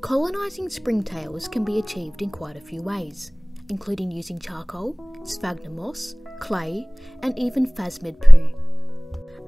Colonising springtails can be achieved in quite a few ways, including using charcoal, sphagnum moss, clay, and even phasmid poo.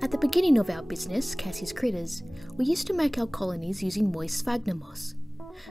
At the beginning of our business, Cassie's Critters, we used to make our colonies using moist sphagnum moss.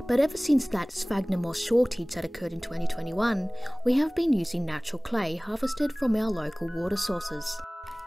But ever since that sphagnum moss shortage that occurred in 2021, we have been using natural clay harvested from our local water sources.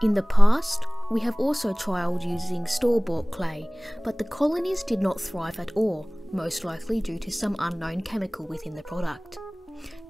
In the past, we have also trialled using store bought clay, but the colonies did not thrive at all, most likely due to some unknown chemical within the product.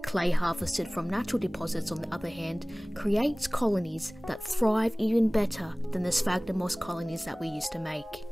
Clay harvested from natural deposits, on the other hand, creates colonies that thrive even better than the sphagnum moss colonies that we used to make.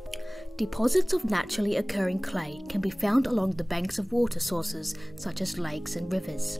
Deposits of naturally occurring clay can be found along the banks of water sources such as lakes and rivers.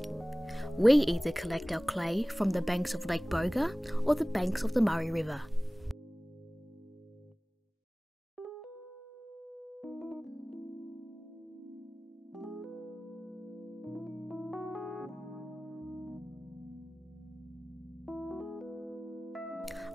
We either collect our clay from the banks of Lake Boga or the banks of the Murray River.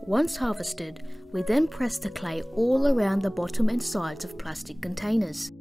Once harvested, we then press the clay all around the bottom and sides of plastic containers.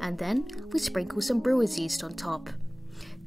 And then we sprinkle some brewer's yeast on top.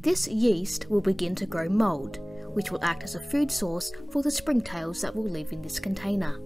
This yeast will begin to grow mould, which will act as a food source for the springtails that will live in this container.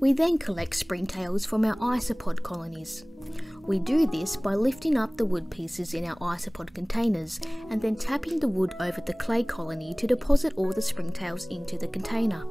We then collect springtails from our isopod colonies. We do this by lifting up the wood pieces in our isopod containers and then tapping the wood over the clay colony to deposit all the springtails into the container.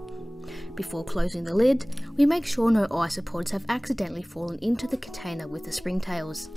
Before closing the lid, we make sure no isopods have accidentally fallen into the container with the springtails.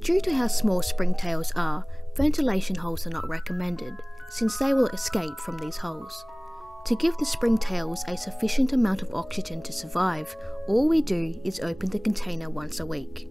Due to how small springtails are, ventilation holes are not recommended, since they will escape from these holes. To give the springtails a sufficient amount of oxygen to survive, all we do is open the container once a week.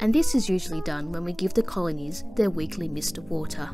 And this is usually done when we give the colonies their weekly mist of water.